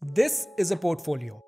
This is a portfolio.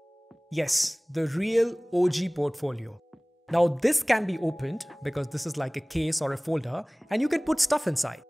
Yes, the real OG portfolio. Now this can be opened because this is like a case or a folder and you can put stuff inside.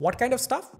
What kind of stuff?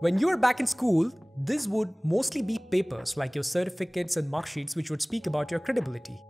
When you are back in school, this would mostly be papers like your certificates and mark sheets which would speak about your credibility.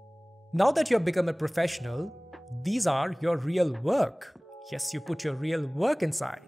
Now that you have become a professional, these are your real work. Yes, you put your real work inside.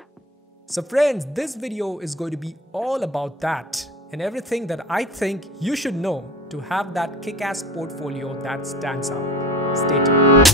So friends, this video is going to be all about that and everything that I think you should know to have that kick-ass portfolio that stands out. Stay tuned.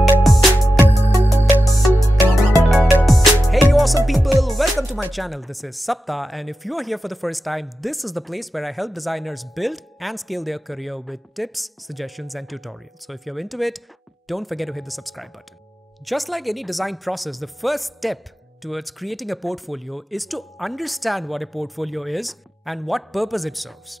Hey you awesome people, welcome to my channel. This is Sapta and if you are here for the first time, this is the place where I help designers build and scale their career with tips, suggestions and tutorials. So if you're into it, don't forget to hit the subscribe button. Just like any design process, the first step towards creating a portfolio is to understand what a portfolio is and what purpose it serves.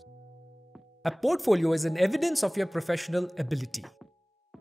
A portfolio is an evidence of your professional ability.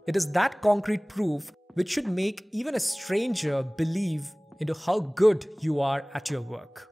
It is that concrete proof which should make even a stranger believe into how good you are at your work.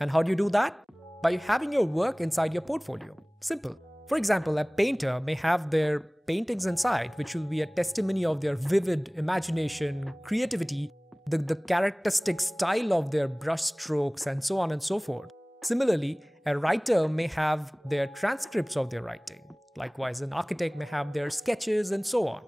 And how do you do that? By having your work inside your portfolio. Simple. For example, a painter may have their paintings inside, which will be a testimony of their vivid imagination, creativity, the, the characteristic style of their brush strokes, and so on and so forth. Similarly, a writer may have their transcripts of their writing. Likewise, an architect may have their sketches and so on.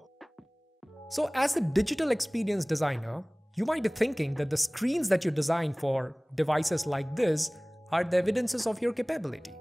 So, as a digital experience designer, you might be thinking that the screens that you design for devices like this are the evidences of your capability.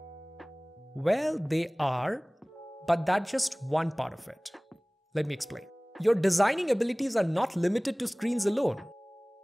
Well, they are, but that's just one part of it. Let me explain. Your designing abilities are not limited to screens alone.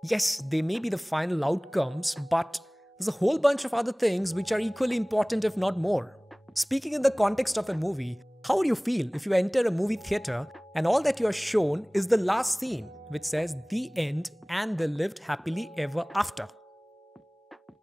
Yes, they may be the final outcomes, but there's a whole bunch of other things which are equally important, if not more. Speaking in the context of a movie, how would you feel if you enter a movie theater and all that you are shown is the last scene, which says the end and they lived happily ever after?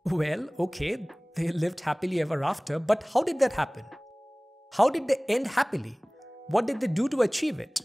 Well, okay, they lived happily ever after, but how did that happen? How did they end happily? What did they do to achieve it?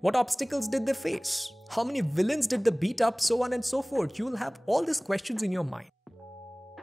What obstacles did they face? How many villains did they beat up? So on and so forth. You will have all these questions in your mind.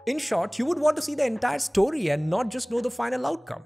In short, you would want to see the entire story and not just know the final outcome.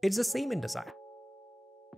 It's the same in design.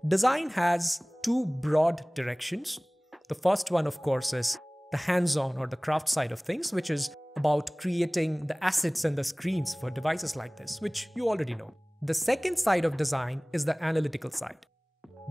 Design has two broad directions. The first one, of course, is the hands on or the craft side of things, which is about creating the assets and the screens for devices like this, which you already know. The second side of design is the analytical side.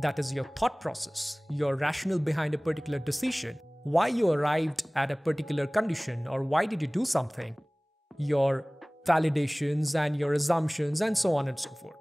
That is your thought process, your rationale behind a particular decision, why you arrived at a particular condition or why did you do something, your validations and your assumptions and so on and so forth.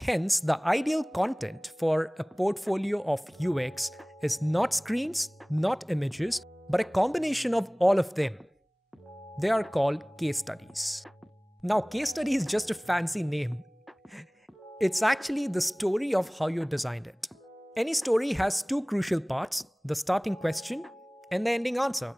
Hence, the ideal content for a portfolio of UX is not screens, not images, but a combination of all of them. They are called case studies. Now, case study is just a fancy name. It's actually the story of how you designed it. Any story has two crucial parts, the starting question and the ending answer.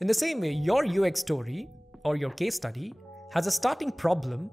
In the same way, your UX story or your case study has a starting problem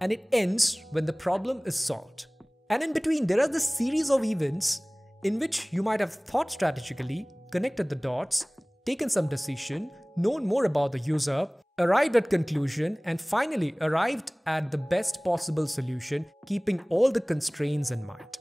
and it ends when the problem is solved. And in between, there are the series of events in which you might have thought strategically, connected the dots, taken some decision, known more about the user, arrived at conclusion, and finally arrived at the best possible solution, keeping all the constraints in mind.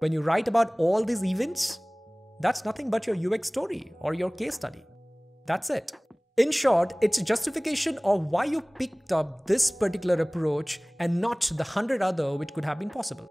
When you write about all these events, that's nothing but your UX story or your case study. That's it. In short, it's a justification of why you picked up this particular approach and not the hundred other which could have been possible.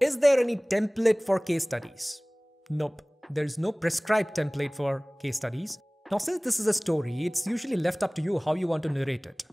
Is there any template for case studies? Nope, there's no prescribed template for case studies. Now, since this is a story, it's usually left up to you how you want to narrate it.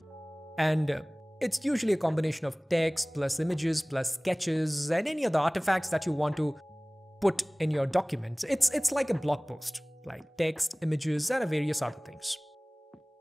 And uh, it's usually a combination of text plus images plus sketches and any other artifacts that you want to put in your documents. It's, it's like a blog post, like text, images, and various other things.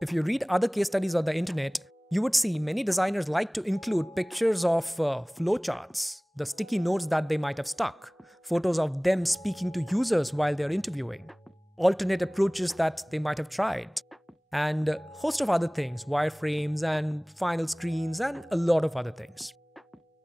If you read other case studies on the internet, you would see many designers like to include pictures of uh, flowcharts, the sticky notes that they might have stuck, photos of them speaking to users while they're interviewing, alternate approaches that they might have tried, and a host of other things, wireframes and final screens and a lot of other things.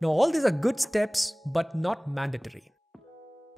Now all these are good steps but not mandatory.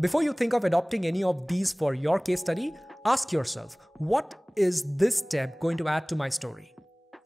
Before you think of adopting any of these for your case study, Ask yourself, what is this step going to add to my story?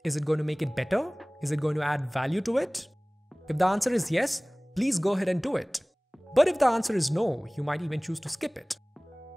Is it going to make it better? Is it going to add value to it? If the answer is yes, please go ahead and do it. But if the answer is no, you might even choose to skip it.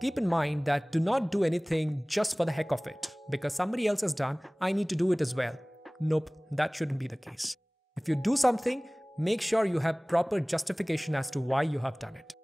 Keep in mind that do not do anything just for the heck of it. Because somebody else has done, I need to do it as well. Nope, that shouldn't be the case. If you do something, make sure you have proper justification as to why you have done it.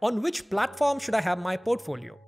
On which platform should I have my portfolio?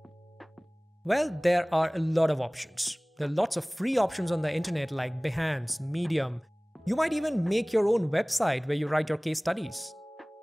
Well, there are a lot of options. There are lots of free options on the internet like Behance, Medium. You might even make your own website where you write your case studies.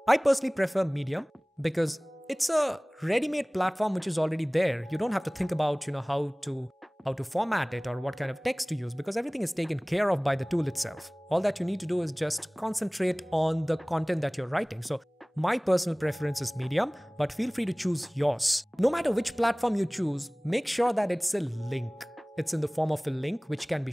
I personally prefer Medium because it's a ready-made platform which is already there. You don't have to think about, you know, how to how to format it or what kind of text to use because everything is taken care of by the tool itself. All that you need to do is just concentrate on the content that you're writing. So my personal preference is Medium, but feel free to choose yours. No matter which platform you choose, make sure that it's a link. It's in the form of a link which can be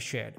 shared.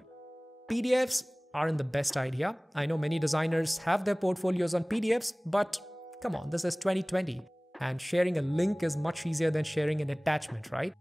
PDFs aren't the best idea. I know many designers have their portfolios on PDFs, but come on, this is 2020 and sharing a link is much easier than sharing an attachment, right?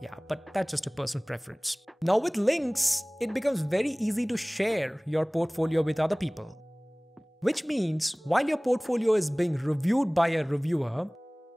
Yeah, but that's just a personal preference. Now with links, it becomes very easy to share your portfolio with other people. Which means while your portfolio is being reviewed by a reviewer,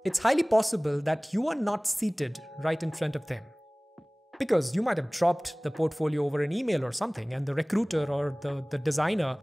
it's highly possible that you are not seated right in front of them. Because you might have dropped the portfolio over an email or something, and the recruiter or the, the designer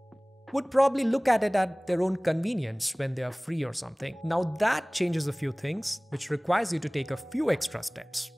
would probably look at it at their own convenience when they are free or something. Now that changes a few things, which requires you to take a few extra steps.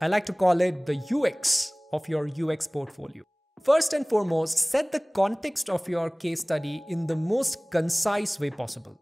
I like to call it the UX of your UX portfolio. First and foremost, set the context of your case study in the most concise way possible.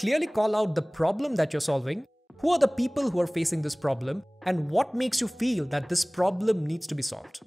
Clearly call out the problem that you're solving, who are the people who are facing this problem, and what makes you feel that this problem needs to be solved.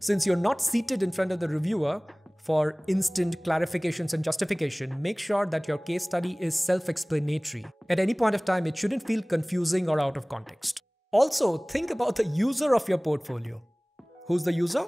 Since you're not seated in front of the reviewer for instant clarifications and justification, make sure that your case study is self-explanatory. At any point of time, it shouldn't feel confusing or out of context. Also, think about the user of your portfolio. Who's the user?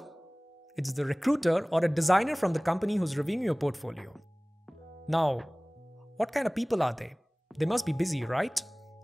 It's the recruiter or a designer from the company who's reviewing your portfolio. Now, what kind of people are they? They must be busy, right?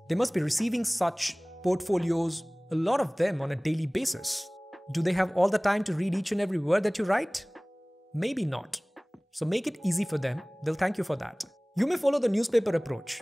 They must be receiving such portfolios, a lot of them on a daily basis. Do they have all the time to read each and every word that you write? Maybe not. So make it easy for them, they'll thank you for that. You may follow the newspaper approach.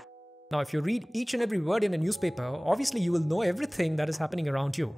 Now, if you read each and every word in a newspaper, obviously you will know everything that is happening around you.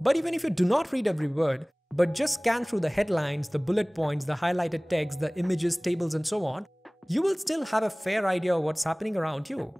But even if you do not read every word, but just scan through the headlines, the bullet points, the highlighted text, the images, tables, and so on, you will still have a fair idea of what's happening around you.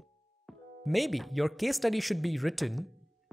Maybe your case study should be written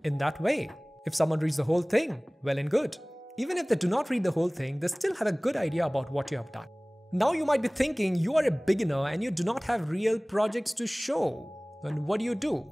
in that way. If someone reads the whole thing, well and good. Even if they do not read the whole thing, they still have a good idea about what you have done. Now you might be thinking you are a beginner and you do not have real projects to show. Then what do you do?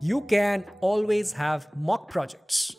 You can always have mock projects.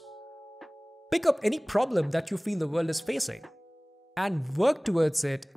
Pick up any problem that you feel the world is facing and work towards it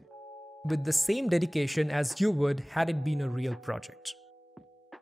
with the same dedication as you would had it been a real project.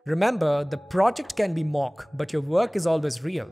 Remember, the project can be mock, but your work is always real.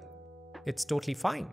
It's totally fine.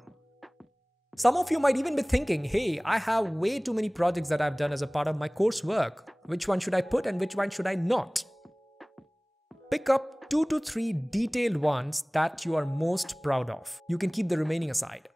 Some of you might even be thinking, hey, I have way too many projects that I've done as a part of my coursework. Which one should I put and which one should I not? Pick up two to three detailed ones that you are most proud of. You can keep the remaining aside.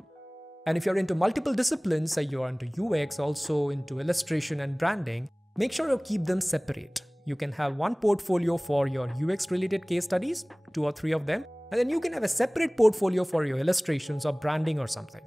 And if you're into multiple disciplines, say you're into UX, also into illustration and branding, make sure you keep them separate. You can have one portfolio for your UX related case studies, two or three of them, and then you can have a separate portfolio for your illustrations or branding or something.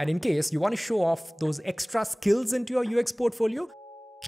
And in case you want to show off those extra skills into your UX portfolio,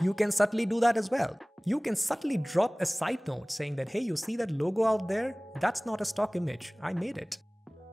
you can subtly do that as well. You can subtly drop a side note saying that, hey, you see that logo out there? That's not a stock image. I made it.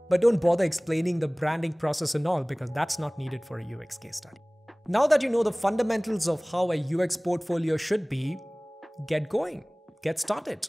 But don't bother explaining the branding process and all because that's not needed for a UX case study. Now that you know the fundamentals of how a UX portfolio should be, get going, get started.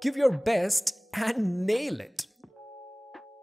Give your best and nail it.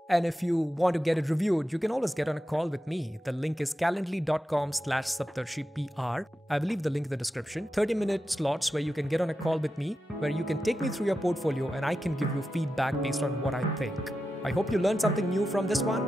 And if you want to get it reviewed, you can always get on a call with me. The link is calendly.com slash saptarshipr. I will leave the link in the description. 30 minute slots where you can get on a call with me, where you can take me through your portfolio and I can give you feedback based on what I think. I hope you learned something new from this one.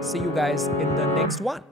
See you guys in the next one.